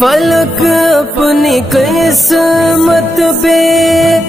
فلک اپنی قسمت پہ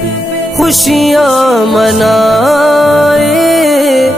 خوشیاں منائے۔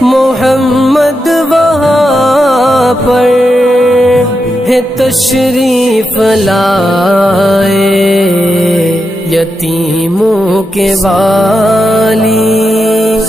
محمد وہاں پر ہے تشریف لائے۔ یتیموں کے والی،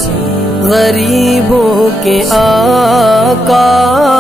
غریبوں کے آقا۔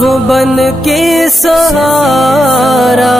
بن کے سہارا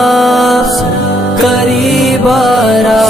قریب آ